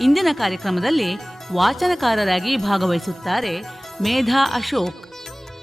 ಇಂದಿನ ಕಾರ್ಯಕ್ರಮದಲ್ಲಿ ವಾಚನಕಾರರಾಗಿ ಭಾಗವಹಿಸುತ್ತಾರೆ ಮೇಧಾ ಅಶೋಕ್.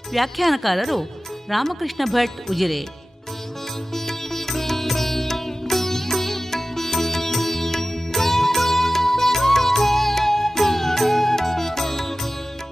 ವ್ಯಾಖ್ಯಾನಕಾರರು ರಾಮಕೃಷ್ಣ ಭಟ್ ಉಜಿರೆ.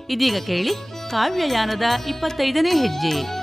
ಇದೀಗ ಕೇಳಿ ಕಾವ್ಯಯಾನದ ಇಪ್ಪತ್ತೈದನೇ ಹೆಜ್ಜೆ.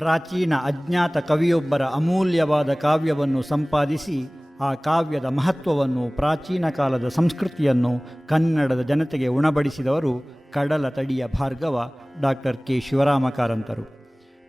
ಪ್ರಾಚೀನ ಅಜ್ಞಾತ ಕವಿಯೊಬ್ಬರ ಅಮೂಲ್ಯವಾದ ಕಾವ್ಯವನ್ನು ಸಂಪಾದಿಸಿ ಆ ಕಾವ್ಯದ ಮಹತ್ವವನ್ನು ಪ್ರಾಚೀನ ಕಾಲದ ಸಂಸ್ಕೃತಿಯನ್ನು ಕನ್ನಡದ ಜನತೆಗೆ ಉಣಬಡಿಸಿದವರು ಕಡಲ ತಡಿಯ ಭಾರ್ಗವ ಡಾಕ್ಟರ್ ಕೆ ಶಿವರಾಮ ಕಾರಂತರು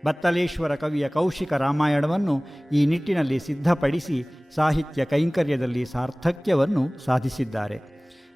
ಬತ್ತಲೇಶ್ವರ ಕವಿಯ ಕೌಶಿಕ ರಾಮಾಯಣವನ್ನು ಈ ನಿಟ್ಟಿನಲ್ಲಿ ಸಿದ್ಧಪಡಿಸಿ ಸಾಹಿತ್ಯ ಕೈಂಕರ್ಯದಲ್ಲಿ ಸಾರ್ಥಕ್ಯವನ್ನು ಸಾಧಿಸಿದ್ದಾರೆ.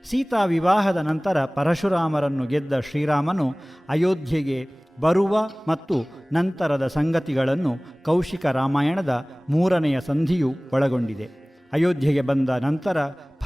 ಸೀತಾ ವಿವಾಹದ ನಂತರ ಪರಶುರಾಮರನ್ನು ಗೆದ್ದ ಶ್ರೀರಾಮನು ಅಯೋಧ್ಯೆಗೆ ಬರುವ ಮತ್ತು ನಂತರದ ಸಂಗತಿಗಳನ್ನು ಕೌಶಿಕ ರಾಮಾಯಣದ ಮೂರನೆಯ ಸಂಧಿಯು ಒಳಗೊಂಡಿದೆ. ಅಯೋಧ್ಯೆಗೆ ಬಂದ ನಂತರ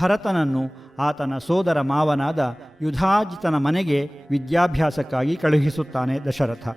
ಭರತನನ್ನು ಆತನ ಸೋದರ ಮಾವನಾದ ಯುಧಾಜಿತನ ಮನೆಗೆ ವಿದ್ಯಾಭ್ಯಾಸಕ್ಕಾಗಿ ಕಳುಹಿಸುತ್ತಾನೆ ದಶರಥ.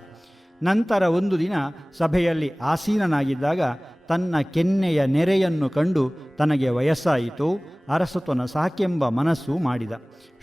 ನಂತರ ಒಂದು ದಿನ ಸಭೆಯಲ್ಲಿ ಆಸೀನನಾಗಿದ್ದಾಗ ತನ್ನ ಕೆನ್ನೆಯ ನೆರೆಯನ್ನು ಕಂಡು ತನಗೆ ವಯಸ್ಸಾಯಿತು. ಅರಸುತನ ಸಾಕೆಂಬ ಮನಸ್ಸು ಮಾಡಿದ.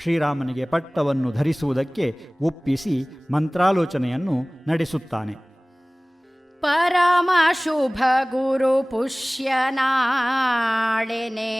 ಶ್ರೀರಾಮನಿಗೆ ಪಟ್ಟವನ್ನು ಧರಿಸುವುದಕ್ಕೆ ಒಪ್ಪಿಸಿ ಮಂತ್ರಾಲೋಚನೆಯನ್ನು ನಡೆಸುತ್ತಾನೆ. ಪರಮ ಶುಭ ಗುರು ಪುಷ್ಯನಾಳೆನೆ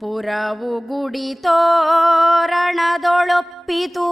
ಪುರವು ಗುಡಿ ತೋರಣದೊಳೊಪ್ಪಿತು.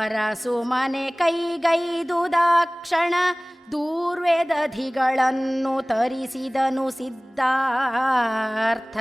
ಅರಸು ಮನೆ ಕೈಗೈದುದಾಕ್ಷಣ ದೂರ್ವೇದಧಿಗಳನ್ನು ತರಿಸಿದನು ಸಿದ್ಧಾರ್ಥ.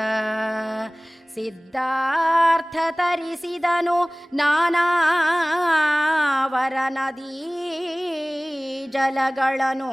ಸಿದ್ಧಾರ್ಥ ತರಿಸಿದನು ನಾನಾವರ ನದಿ ಜಲಗಳನ್ನು.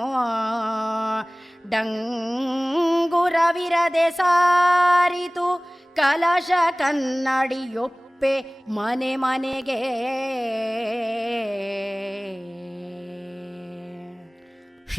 ಡಂಗುರವಿರದೆ ಸಾರಿತು ಕಲಶ ಕನ್ನಡಿಯೊಪ್ಪೆ ಮನೆ ಮನೆಗೆ.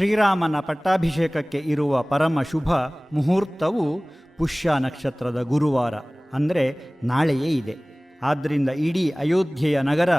ಶ್ರೀರಾಮನ ಪಟ್ಟಾಭಿಷೇಕಕ್ಕೆ ಇರುವ ಪರಮ ಶುಭ ಮುಹೂರ್ತವು ಪುಷ್ಯ ನಕ್ಷತ್ರದ ಗುರುವಾರ, ಅಂದರೆ ನಾಳೆಯೇ ಇದೆ. ಆದ್ದರಿಂದ ಇಡೀ ಅಯೋಧ್ಯೆಯ ನಗರ,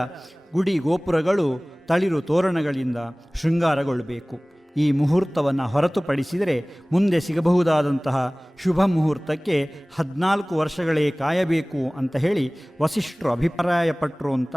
ಗುಡಿ ಗೋಪುರಗಳು ತಳಿರು ತೋರಣಗಳಿಂದ ಶೃಂಗಾರಗೊಳ್ಳಬೇಕು ಈ ಮುಹೂರ್ತವನ್ನು ಹೊರತುಪಡಿಸಿದರೆ ಮುಂದೆ ಸಿಗಬಹುದಾದಂತಹ ಶುಭ ಮುಹೂರ್ತಕ್ಕೆ ಹದಿನಾಲ್ಕು ವರ್ಷಗಳೇ ಕಾಯಬೇಕು ಅಂತ ಹೇಳಿ ವಸಿಷ್ಠರು ಅಭಿಪ್ರಾಯಪಟ್ಟರು ಅಂತ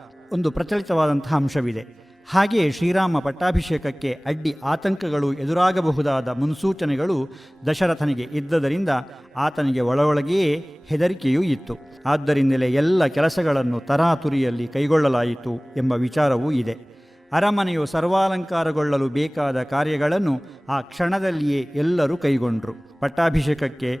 ಒಂದು ಪ್ರಚಲಿತವಾದಂತಹ ಅಂಶವಿದೆ. ಹಾಗೆಯೇ ಶ್ರೀರಾಮ ಪಟ್ಟಾಭಿಷೇಕಕ್ಕೆ ಅಡ್ಡಿ ಆತಂಕಗಳು ಎದುರಾಗಬಹುದಾದ ಮುನ್ಸೂಚನೆಗಳು ದಶರಥನಿಗೆ ಇದ್ದದರಿಂದ ಆತನಿಗೆ ಒಳಗೊಳಗೆಯೇ ಹೆದರಿಕೆಯೂ ಇತ್ತು. ಆದ್ದರಿಂದಲೇ ಎಲ್ಲ ಕೆಲಸಗಳನ್ನು ತರಾತುರಿಯಲ್ಲಿ ಕೈಗೊಳ್ಳಲಾಯಿತು ಎಂಬ ವಿಚಾರವೂ ಇದೆ. ಅರಮನೆಯು ಸರ್ವಾಲಂಕಾರಗೊಳ್ಳಲು ಬೇಕಾದ ಕಾರ್ಯಗಳನ್ನು ಆ ಕ್ಷಣದಲ್ಲಿಯೇ ಎಲ್ಲರೂ ಕೈಗೊಂಡರು. ಪಟ್ಟಾಭಿಷೇಕಕ್ಕೆ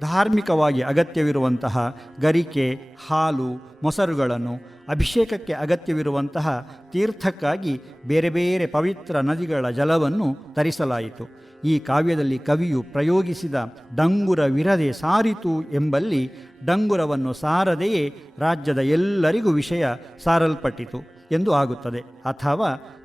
ಧಾರ್ಮಿಕವಾಗಿ ಅಗತ್ಯವಿರುವಂತಹ ಗರಿಕೆ, ಹಾಲು, ಮೊಸರುಗಳನ್ನು ಅಭಿಷೇಕಕ್ಕೆ ಅಗತ್ಯವಿರುವಂತಹ ತೀರ್ಥಕ್ಕಾಗಿ ಬೇರೆ ಬೇರೆ ಪವಿತ್ರ ನದಿಗಳ ಜಲವನ್ನು ತರಿಸಲಾಯಿತು. ಈ ಕಾವ್ಯದಲ್ಲಿ ಕವಿಯು ಪ್ರಯೋಗಿಸಿದ ಡಂಗುರವಿರದೆ ಸಾರಿತು ಎಂಬಲ್ಲಿ ಡಂಗುರವನ್ನು ಸಾರದೆಯೇ ರಾಜ್ಯದ ಎಲ್ಲರಿಗೂ ವಿಷಯ ಸಾರಲ್ಪಟ್ಟಿತು ಎಂದು ಆಗುತ್ತದೆ. ಅಥವಾ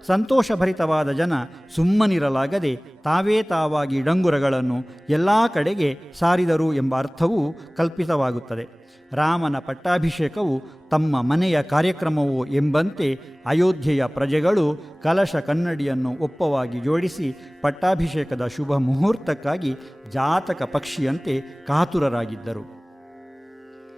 ಸಂತೋಷಭರಿತವಾದ ಜನ ಸುಮ್ಮನಿರಲಾಗದೆ ತಾವೇ ತಾವಾಗಿ ಡಂಗುರಗಳನ್ನು ಎಲ್ಲ ಕಡೆಗೆ ಸಾರಿದರು ಎಂಬ ಅರ್ಥವೂ ಕಲ್ಪಿತವಾಗುತ್ತದೆ. ರಾಮನ ಪಟ್ಟಾಭಿಷೇಕವು ತಮ್ಮ ಮನೆಯ ಕಾರ್ಯಕ್ರಮವು ಎಂಬಂತೆ ಅಯೋಧ್ಯೆಯ ಪ್ರಜೆಗಳು ಕಲಶ ಕನ್ನಡಿಯನ್ನು ಒಪ್ಪವಾಗಿ ಜೋಡಿಸಿ ಪಟ್ಟಾಭಿಷೇಕದ ಶುಭ ಮುಹೂರ್ತಕ್ಕಾಗಿ ಜಾತಕ ಪಕ್ಷಿಯಂತೆ ಕಾತುರರಾಗಿದ್ದರು.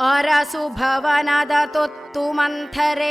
ಅರಸು ಭವನದ ತೊತ್ತು ಮಂಥರೆ.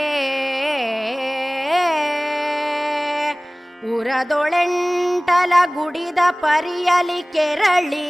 ಉರದೊಳೆಂಟಲ ಗುಡಿದ ಪರಿಯಲಿ ಕೆರಳಿ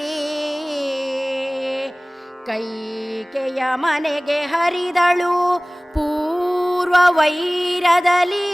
ಕೈಕೆಯ ಮನೆಗೆ ಹರಿದಳು ಪೂರ್ವ ವೈರದಲ್ಲಿ.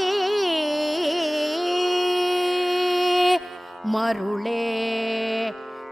ಮರುಳೇ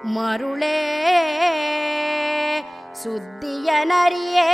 ಮರುಳೇ ಸುದ್ದಿಯ ನರಿಯೇ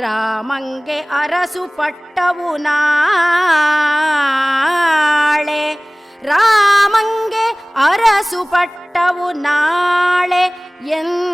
ರಾಮಂಗೆ ಅರಸು ಪಟ್ಟವು ನಾಳೆ. ರಾಮಂಗೆ ಅರಸು ಪಟ್ಟವು ನಾಳೆ ಎಂದರೆ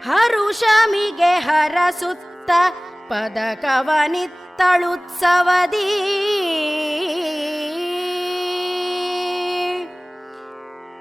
ಹರುಷಮಿಗೆ ಹರಸುತ್ತ ಪದಕವನಿತ್ತಳುತ್ಸವದಿ.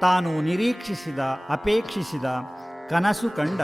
ತಾನು ನಿರೀಕ್ಷಿಸಿದ, ಅಪೇಕ್ಷಿಸಿದ ಕನಸು ಕಂಡ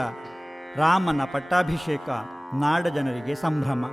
ರಾಮನ ಪಟ್ಟಾಭಿಷೇಕ, ನಾಡ ಜನರಿಗೆ ಸಂಭ್ರಮ.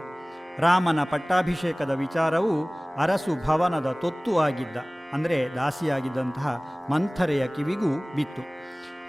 ರಾಮನ ಪಟ್ಟಾಭಿಷೇಕದ ವಿಚಾರವು ಅರಸು ಭವನದ ತೊತ್ತು ಆಗಿದ್ದ, ಅಂದರೆ ದಾಸಿಯಾಗಿದ್ದಂತಹ ಮಂಥರೆಯ ಕಿವಿಗೂ ಬಿತ್ತು.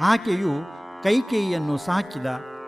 ಆಕೆಯು ಕೈಕೇಯಿಯನ್ನು ಸಾಕಿದ,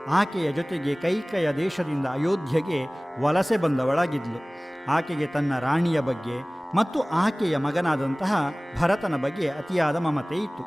ಆಕೆಯ ಜೊತೆಗೆ ಕೈಕೆಯ ದೇಶದಿಂದ ಅಯೋಧ್ಯೆಗೆ ವಲಸೆ ಬಂದವಳಾಗಿದ್ಲು. ಆಕೆಗೆ ತನ್ನ ರಾಣಿಯ ಬಗ್ಗೆ ಮತ್ತು ಆಕೆಯ ಮಗನಾದಂತಹ ಭರತನ ಬಗ್ಗೆ ಅತಿಯಾದ ಮಮತೆ ಇತ್ತು.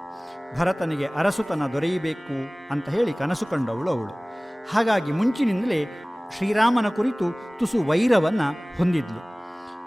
ಭರತನಿಗೆ ಅರಸುತನ ದೊರೆಯಬೇಕು ಅಂತ ಹೇಳಿ ಕನಸು ಕಂಡವಳು ಅವಳು. ಹಾಗಾಗಿ ಮುಂಚಿನಿಂದಲೇ ಶ್ರೀರಾಮನ ಕುರಿತು ತುಸು ವೈರವನ್ನು ಹೊಂದಿದ್ಲು.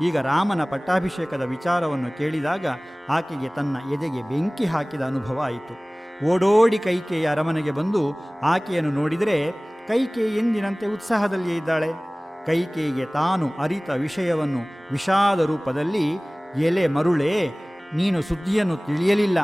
ಈಗ ರಾಮನ ಪಟ್ಟಾಭಿಷೇಕದ ವಿಚಾರವನ್ನು ಕೇಳಿದಾಗ ಆಕೆಗೆ ತನ್ನ ಎದೆಗೆ ಬೆಂಕಿ ಹಾಕಿದ ಅನುಭವ ಆಯಿತು. ಓಡೋಡಿ ಕೈಕೇಯ ಅರಮನೆಗೆ ಬಂದು ಆಕೆಯನ್ನು ನೋಡಿದರೆ, ಕೈಕೇಯಿ ಎಂದಿನಂತೆ ಉತ್ಸಾಹದಲ್ಲಿಯೇ ಇದ್ದಾಳೆ? ಕೈಕೇಯಿಗೆ ತಾನು ಅರಿತ ವಿಷಯವನ್ನು ವಿಷಾದ ರೂಪದಲ್ಲಿ, ಎಲೆ ಮರುಳೇ, ನೀನು ಸುದ್ದಿಯನ್ನು ತಿಳಿಯಲಿಲ್ಲ.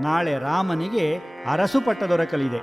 ನಾಳೆ ರಾಮನಿಗೆ ಅರಸು ಪಟ್ಟ ದೊರಕಲಿದೆ.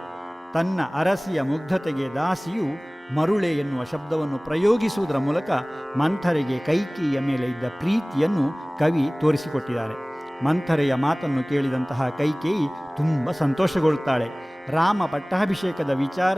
ತನ್ನ ಅರಸಿಯ ಮುಗ್ಧತೆಗೆ ದಾಸಿಯು ಮರುಳೆ ಎನ್ನುವ ಶಬ್ದವನ್ನು ಪ್ರಯೋಗಿಸುವುದರ ಮೂಲಕ ಮಂಥರೆಗೆ ಕೈಕೇಯಿಯ ಮೇಲೆ ಇದ್ದ ಪ್ರೀತಿಯನ್ನು ಕವಿ ತೋರಿಸಿಕೊಟ್ಟಿದ್ದಾರೆ. ಮಂಥರೆಯ ಮಾತನ್ನು ಕೇಳಿದಂತಹ ಕೈಕೇಯಿ ತುಂಬ ಸಂತೋಷಗೊಳ್ಳುತ್ತಾಳೆ. ರಾಮ ಪಟ್ಟಾಭಿಷೇಕದ ವಿಚಾರ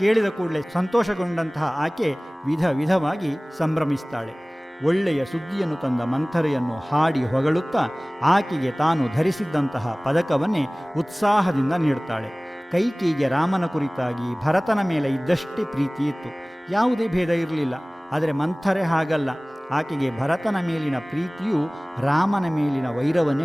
ಕೇಳಿದ ಕೂಡಲೇ ಸಂತೋಷಗೊಂಡಂತಹ ಆಕೆ ವಿಧ ವಿಧವಾಗಿ ಸಂಭ್ರಮಿಸ್ತಾಳೆ. ಒಳ್ಳೆಯ ಸುದ್ದಿಯನ್ನು ತಂದ ಮಂಥರೆಯನ್ನು ಹಾಡಿ ಹೊಗಳುತ್ತಾ ಆಕೆಗೆ ತಾನು ಧರಿಸಿದ್ದಂತಹ ಪದಕವನ್ನೇ ಉತ್ಸಾಹದಿಂದ ನೀಡುತ್ತಾಳೆ ಕೈಕೇಯಿಗೆ ರಾಮನ ಕುರಿತಾಗಿ ಭರತನ ಮೇಲೆ ಇದ್ದಷ್ಟೇ ಪ್ರೀತಿ ಇತ್ತು. ಯಾವುದೇ ಭೇದ ಇರಲಿಲ್ಲ. ಆದರೆ ಮಂಥರೆ ಹಾಗಲ್ಲ. ಆಕೆಗೆ ಭರತನ ಮೇಲಿನ ಪ್ರೀತಿಯು ರಾಮನ ಮೇಲಿನ ವೈರವನ್ನೇ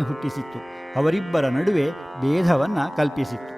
ಹುಟ್ಟಿಸಿತ್ತು. ಅವರಿಬ್ಬರ ನಡುವೆ ಭೇದವನ್ನು ಕಲ್ಪಿಸಿತ್ತು.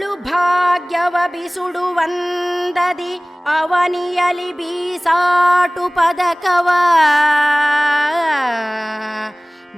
ಅವಳು ಭಾಗ್ಯವ ಬಿಸುಡುವಂದದಿ, ಅವನಿಯಲಿ ಬೀಸಾಟು ಪದಕವ.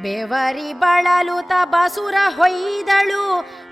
ಬೆವರಿ ಬಳಲುತ ಬಸುರ ಹೊಯ್ದಳು,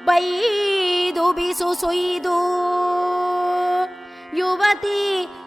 ಬೈದು ಬಿಸು ಸುಯ್ದು. ಯುವತಿ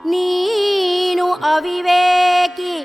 ನೀನು ಅವಿವೇಕಿ,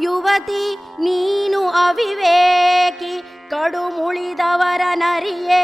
ಯುವತಿ ನೀನು ಅವಿವೇಕಿ ಕಡು ಮುಳಿದವರ ನರಿಯೇ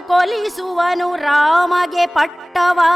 ಕೊಲಿಸುವನು ರಾಮಗೆ ಪಟ್ಟವಾದರೆ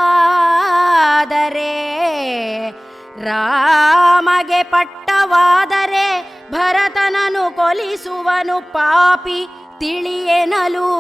ರಾಮಗೆ ಪಟ್ಟವಾದರೆ ಭರತನನು ಕೊಲಿಸುವನು ಪಾಪಿ ತಿಳಿಯೆನಲು.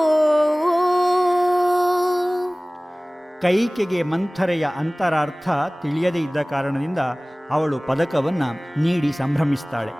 ಕೈಕೆಗೆ ಮಂಥರೆಯ ಅಂತರಾರ್ಥ ತಿಳಿಯದೇ ಇದ್ದ ಕಾರಣದಿಂದ ಅವಳು ಪದಕವನ್ನು ನೀಡಿ ಸಂಭ್ರಮಿಸ್ತಾಳೆ.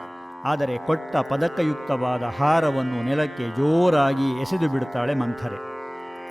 ಆದರೆ ಕೊಟ್ಟ ಪದಕಯುಕ್ತವಾದ ಹಾರವನ್ನು ನೆಲಕ್ಕೆ ಜೋರಾಗಿ ಎಸೆದು ಬಿಡುತ್ತಾಳೆ ಮಂಥರೆ.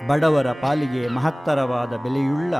ಬಡವರ ಪಾಲಿಗೆ ಮಹತ್ತರವಾದ ಬೆಲೆಯುಳ್ಳ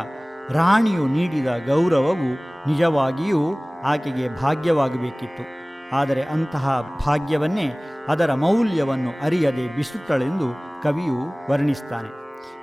ರಾಣಿಯು ನೀಡಿದ ಗೌರವವು ನಿಜವಾಗಿಯೂ ಆಕೆಗೆ ಭಾಗ್ಯವಾಗಬೇಕಿತ್ತು. ಆದರೆ ಅಂತಹ ಭಾಗ್ಯವನ್ನೇ ಅದರ ಮೌಲ್ಯವನ್ನು ಅರಿಯದೆ ಬಿಸುತ್ತಳೆಂದು ಕವಿಯು ವರ್ಣಿಸ್ತಾನೆ.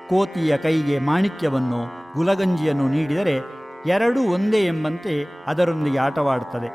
ಕೋತಿಯ ಕೈಗೆ ಮಾಣಿಕ್ಯವನ್ನು, ಗುಲಗಂಜಿಯನ್ನು ನೀಡಿದರೆ ಎರಡೂ ಒಂದೇ ಎಂಬಂತೆ ಅದರೊಂದಿಗೆ ಆಟವಾಡುತ್ತದೆ.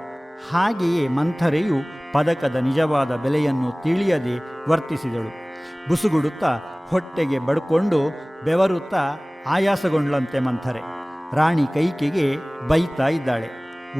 ಹಾಗೆಯೇ ಮಂಥರೆಯು ಪದಕದ ನಿಜವಾದ ಬೆಲೆಯನ್ನು ತಿಳಿಯದೆ ವರ್ತಿಸಿದಳು. ಬುಸುಗುಡುತ್ತಾ ಹೊಟ್ಟೆಗೆ ಬಡ್ಕೊಂಡು ಬೆವರುತ್ತಾ ಆಯಾಸಗೊಂಡ್ಲಂತೆ ಮಂಥರೆ. ರಾಣಿ ಕೈಕೆಗೆ ಬೈತಾ ಇದ್ದಾಳೆ.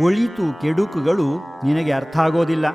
ಒಳಿತು ಕೆಡುಕುಗಳು ನಿನಗೆ ಅರ್ಥ ಆಗೋದಿಲ್ಲ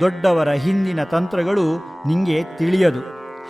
ದೊಡ್ಡವರ ಹಿಂದಿನ ತಂತ್ರಗಳು ನಿಂಗೆ ತಿಳಿಯದು.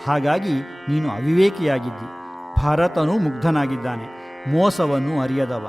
ಹಾಗಾಗಿ ನೀನು ಅವಿವೇಕಿಯಾಗಿದ್ದಿ. ಭರತನೂ ಮುಗ್ಧನಾಗಿದ್ದಾನೆ. ಮೋಸವನ್ನು ಅರಿಯದವ.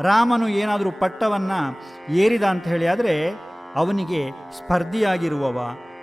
ರಾಮನು ಏನಾದರೂ ಪಟ್ಟವನ್ನು ಏರಿದ ಅಂತ ಹೇಳಿ ಆದರೆ ಅವನಿಗೆ ಸ್ಪರ್ಧಿಯಾಗಿರುವವ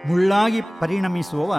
ಮುಳ್ಳಾಗಿ ಪರಿಣಮಿಸುವವ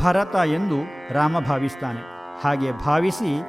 ಭರತ ಎಂದು ರಾಮ ಭಾವಿಸ್ತಾನೆ. ಹಾಗೆ ಭಾವಿಸಿ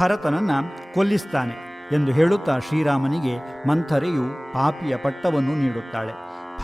ಭರತನನ್ನು ಕೊಲ್ಲಿಸ್ತಾನೆ ಎಂದು ಹೇಳುತ್ತಾ ಶ್ರೀರಾಮನಿಗೆ ಮಂಥರೆಯು ಪಾಪಿಯ ಪಟ್ಟವನ್ನು ನೀಡುತ್ತಾಳೆ.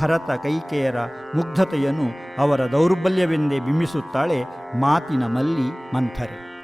ಭರತ ಕೈಕೆಯರ ಮುಗ್ಧತೆಯನ್ನು ಅವರ ದೌರ್ಬಲ್ಯವೆಂದೇ ಬಿಂಬಿಸುತ್ತಾಳೆ ಮಾತಿನ ಮಲ್ಲಿ ಮಂಥರೆ.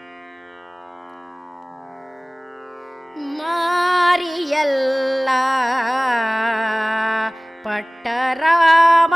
ಮಾರಿಯಲ್ಲ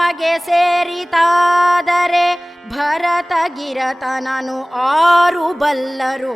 ಪಟ್ಟರಾಮಗೆ ಸೇರಿತಾದರೆ ಭರತ ಗಿರತನನು ಆರು ಬಲ್ಲರು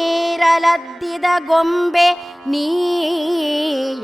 ನೀರಲದ್ದಿದ ಗೊಂಬೆ ನೀ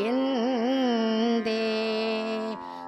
ಎಂದೇ.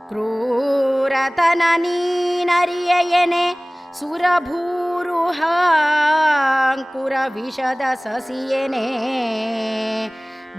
ಕ್ರೂರತನ ನೀನರಿಯೆನೆ ಸುರಭೂರು ಹಾಂಕುರ ವಿಷದ ಸಸಿಯೆನೆ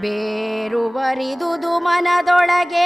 ಬೇರುವರಿದುದು ಮನದೊಳಗೆ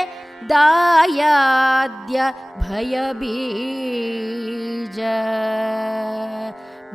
ದಾಯಾದ್ಯ ಭಯ ಬೀಜ.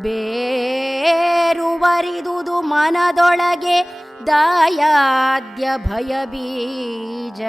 ಬೇರುವರಿದುದು ಮನದೊಳಗೆ ದಾಯಾದ್ಯ ಭಯಬೀಜ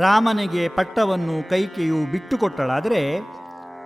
ರಾಮನಿಗೆ ಪಟ್ಟವನ್ನು ಕೈಕೆಯು ಬಿಟ್ಟುಕೊಟ್ಟಳಾದರೆ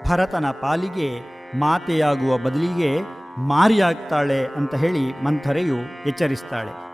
ಭರತನ ಪಾಲಿಗೆ ಮಾತೆಯಾಗುವ ಬದಲಿಗೆ ಮಾರಿಯಾಗ್ತಾಳೆ ಅಂತ ಹೇಳಿ ಮಂಥರೆಯು ಎಚ್ಚರಿಸ್ತಾಳೆ.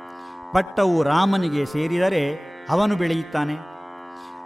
ಪಟ್ಟವು ರಾಮನಿಗೆ ಸೇರಿದರೆ ಅವನು ಬೆಳೆಯುತ್ತಾನೆ.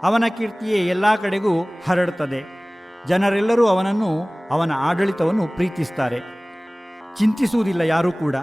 ಅವನ ಕೀರ್ತಿಯೇ ಎಲ್ಲ ಕಡೆಗೂ ಹರಡುತ್ತದೆ. ಜನರೆಲ್ಲರೂ ಅವನನ್ನು ಅವನ ಆಡಳಿತವನ್ನು ಪ್ರೀತಿಸ್ತಾರೆ. ಚಿಂತಿಸುವುದಿಲ್ಲ ಯಾರೂ ಕೂಡ.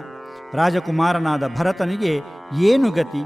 ರಾಜಕುಮಾರನಾದ ಭರತನಿಗೆ ಏನು ಗತಿ?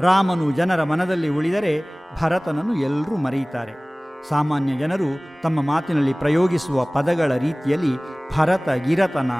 ರಾಮನು ಜನರ ಮನದಲ್ಲಿ ಉಳಿದರೆ ಭರತನನ್ನು ಎಲ್ಲರೂ ಮರೆಯುತ್ತಾರೆ. ಸಾಮಾನ್ಯ ಜನರು ತಮ್ಮ ಮಾತಿನಲ್ಲಿ ಪ್ರಯೋಗಿಸುವ ಪದಗಳ ರೀತಿಯಲ್ಲಿ ಭರತ ಗಿರತನ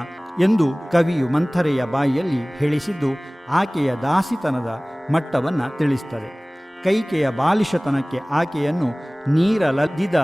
ಎಂದು ಕವಿಯು ಮಂಥರೆಯ ಬಾಯಿಯಲ್ಲಿ ಹೇಳಿಸಿದ್ದು ಆಕೆಯ ದಾಸಿತನದ ಮಟ್ಟವನ್ನು ತಿಳಿಸ್ತದೆ. ಕೈಕೆಯ ಬಾಲಿಶತನಕ್ಕೆ ಆಕೆಯನ್ನು ನೀರಲದ್ದಿದ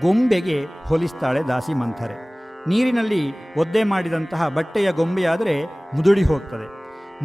ಗೊಂಬೆಗೆ ಹೋಲಿಸ್ತಾಳೆ ದಾಸಿ ಮಂಥರೆ. ನೀರಿನಲ್ಲಿ ಒದ್ದೆ ಮಾಡಿದಂತಹ ಬಟ್ಟೆಯ ಗೊಂಬೆಯಾದರೆ ಮುದುಡಿ ಹೋಗ್ತದೆ.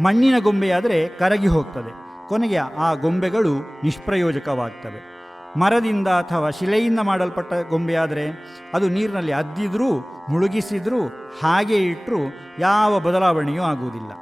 ಮಣ್ಣಿನ ಗೊಂಬೆಯಾದರೆ ಕರಗಿ ಹೋಗ್ತದೆ. ಕೊನೆಗೆ ಆ ಗೊಂಬೆಗಳು ನಿಷ್ಪ್ರಯೋಜಕವಾಗ್ತವೆ. ಮರದಿಂದ ಅಥವಾ ಶಿಲೆಯಿಂದ ಮಾಡಲ್ಪಟ್ಟ ಗೊಂಬೆಯಾದರೆ ಅದು ನೀರಿನಲ್ಲಿ ಅದ್ದಿದ್ರೂ ಮುಳುಗಿಸಿದ್ರೂ ಹಾಗೆ ಇಟ್ಟರೂ ಯಾವ ಬದಲಾವಣೆಯೂ ಆಗುವುದಿಲ್ಲ.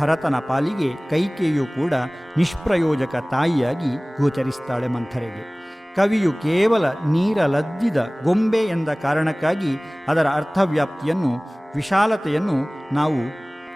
ಭರತನ ಪಾಲಿಗೆ ಕೈಕೆಯು ಕೂಡ ನಿಷ್ಪ್ರಯೋಜಕ ತಾಯಿಯಾಗಿ ಗೋಚರಿಸ್ತಾಳೆ ಮಂಥರೆಗೆ. ಕವಿಯು ಕೇವಲ ನೀರಲದ್ದಿದ ಗೊಂಬೆ ಎಂದ ಕಾರಣಕ್ಕಾಗಿ ಅದರ ಅರ್ಥವ್ಯಾಪ್ತಿಯನ್ನು, ವಿಶಾಲತೆಯನ್ನು ನಾವು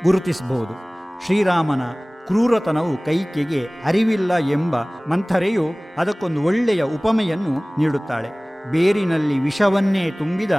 ಗುರುತಿಸಬಹುದು. ಶ್ರೀರಾಮನ ಕ್ರೂರತನವು ಕೈಕೆಗೆ ಅರಿವಿಲ್ಲ ಎಂಬ ಮಂಥರೆಯು ಅದಕ್ಕೊಂದು ಒಳ್ಳೆಯ ಉಪಮೆಯನ್ನು ನೀಡುತ್ತಾಳೆ. ಬೇರಿನಲ್ಲಿ ವಿಷವನ್ನೇ ತುಂಬಿದ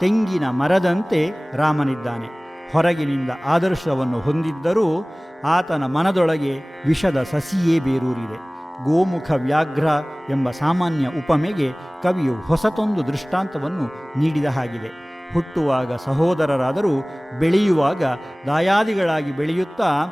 ತೆಂಗಿನ ಮರದಂತೆ ರಾಮನಿದ್ದಾನೆ. ಹೊರಗಿನಿಂದ ಆದರ್ಶವನ್ನು ಹೊಂದಿದ್ದರೂ ಆತನ ಮನದೊಳಗೆ ವಿಷದ ಸಸಿಯೇ ಬೇರೂರಿದೆ. ಗೋಮುಖ ವ್ಯಾಘ್ರ ಎಂಬ ಸಾಮಾನ್ಯ ಉಪಮೆಗೆ ಕವಿಯು ಹೊಸತೊಂದು ದೃಷ್ಟಾಂತವನ್ನು ನೀಡಿದ ಹಾಗಿದೆ. ಹುಟ್ಟುವಾಗ ಸಹೋದರರಾದರೂ ಬೆಳೆಯುವಾಗ ದಾಯಾದಿಗಳಾಗಿ ಬೆಳೆಯುತ್ತಾ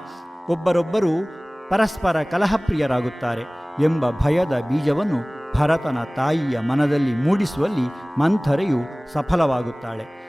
ಒಬ್ಬರೊಬ್ಬರು ಪರಸ್ಪರ ಕಲಹಪ್ರಿಯರಾಗುತ್ತಾರೆ ಎಂಬ ಭಯದ ಬೀಜವನ್ನು ಭರತನ ತಾಯಿಯ ಮನದಲ್ಲಿ ಮೂಡಿಸುವಲ್ಲಿ ಮಂಥರೆಯು ಸಫಲವಾಗುತ್ತಾಳೆ.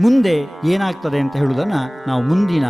ಮುಂದೆ ಏನಾಗ್ತದೆ ಅಂತ ಹೇಳುವುದನ್ನು ನಾವು ಮುಂದಿನ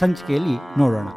ಸಂಚಿಕೆಯಲ್ಲಿ ನೋಡೋಣ.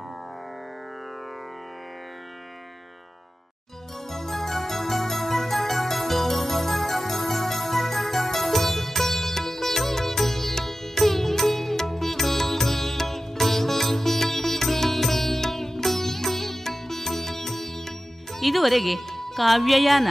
ಇದುವರೆಗೆ ಕಾವ್ಯಯಾನ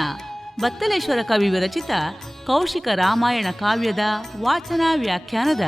ಬತ್ತಲೇಶ್ವರ ಕವಿ ವಿರಚಿತ ಕೌಶಿಕ ರಾಮಾಯಣ ಕಾವ್ಯದ ವಾಚನ ವ್ಯಾಖ್ಯಾನದ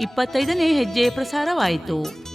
ಇಪ್ಪತ್ತೈದನೇ ಹೆಜ್ಜೆ ಪ್ರಸಾರವಾಯಿತು.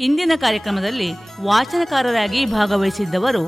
ಇಂದಿನ ಕಾರ್ಯಕ್ರಮದಲ್ಲಿ ವಾಚನಕಾರರಾಗಿ ಭಾಗವಹಿಸಿದ್ದವರು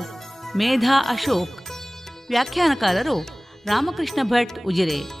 ಮೇಧಾ ಅಶೋಕ್, ವ್ಯಾಖ್ಯಾನಕಾರರು ರಾಮಕೃಷ್ಣ ಭಟ್ ಉಜಿರೆ.